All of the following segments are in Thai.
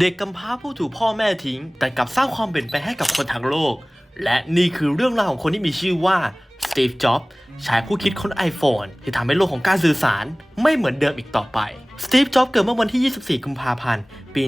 เด็กกำพร้าผู้ถูกพ่อแม่ทิ้ง แต่กลับสร้างความเปลี่ยนแปลงให้กับคนทั้งโลก และนี่คือเรื่องราวของคนที่มีชื่อว่า ตีฟ จ็อบส์ชายผู้คิดค้น iPhone ที่ทำให้โลกของการสื่อสารไม่เหมือนเดิมอีกต่อไป สตีฟ จ็อบส์เกิดเมื่อวันที่ 24 กุมภาพันธ์ ปี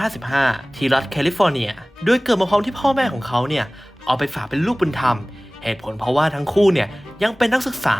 1955 ที่รัฐแคลิฟอร์เนีย โดยเกิดมาพร้อมที่พ่อแม่ของเขาเนี่ย เอาไปฝากเป็นลูกบุญธรรม เหตุผลเพราะว่าทั้งคู่เนี่ย ยังเป็นนักศึกษา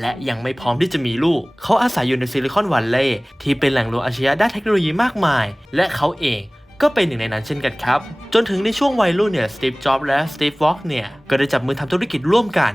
และยังไม่พร้อมที่จะมีลูก เขาอาศัยอยู่ในซิลิคอนวัลเลย์ที่เป็นแหล่งรวมอาชญาด้านเทคโนโลยีมากมาย และเขาเองก็เป็นหนึ่งในนั้นเช่นกันครับ จนถึงในช่วงวัยรุ่นเนี่ย สตีฟ จ็อบส์และสตีฟ วอล์กเนี่ย ก็ได้จับมือทำธุรกิจร่วมกัน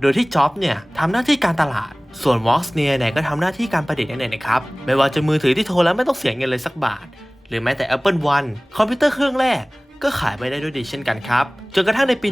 โดยที่จ็อบเนี่ยทำหน้าที่การตลาด ส่วนวอล์กเนี่ยเนี่ยก็ทำหน้าที่การประดิษฐ์นั่นเองนะครับ ไม่ว่าจะมือถือที่โทรแล้วไม่ต้องเสียเงินเลยสักบาท หรือแม้แต่ Apple One คอมพิวเตอร์เครื่องแรก ก็ขายไปได้ด้วยดีเช่นกันครับ จนกระทั่งในปี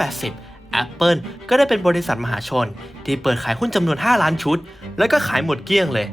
1980 Apple ก็ได้เป็นบริษัทมหาชน ที่เปิดขายหุ้นจำนวน 5 ล้านชุด แล้วก็ขายหมดเกลี้ยงเลย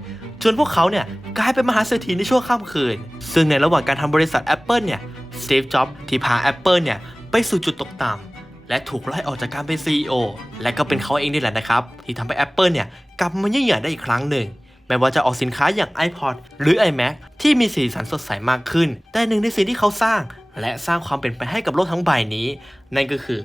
จนพวกเขาเนี่ยกลายเป็นมหาเศรษฐีในช่วงข้ามคืน ซึ่งในระหว่างการทำบริษัท Apple เนี่ยสตีฟ จ็อบส์ที่พา Apple เนี่ยไปสู่จุดตกต่ำ และถูกไล่ออกจากการเป็น CEO และก็เป็นเขาเองนี่แหละนะครับ ที่ทำให้ Apple เนี่ยกลับมายิ่งใหญ่ได้อีกครั้งหนึ่งแม้ว่าจะออกสินค้าอย่าง iPod หรือ iMac ที่มีสีสันสดใสมากขึ้น แต่หนึ่งในสิ่งที่เขาสร้าง และสร้างความเปลี่ยนแปลงให้กับโลกทั้งใบนี้ นั่นก็คือ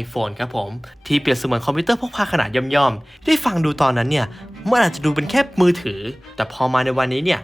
iPhone ครับผม ที่เปรียบเสมือนคอมพิวเตอร์พกพาขนาดย่อมๆ ที่ฟังดูตอนนั้นเนี่ยมันอาจจะดูเป็นแค่มือถือ แต่พอมาในวันนี้เนี่ย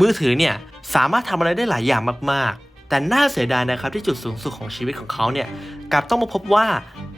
มือถือเนี่ยสามารถทำอะไรได้หลายอย่างมากๆ แต่น่าเสียดายนะครับที่จุดสูงสุดของชีวิตของเขาเนี่ยกลับต้องมาพบว่า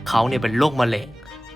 เขาเนี่ยเป็นโรคมะเร็ง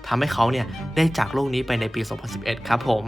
ทำให้เขาเนี่ยได้จากโลกนี้ไปในปี 2011 ครับผม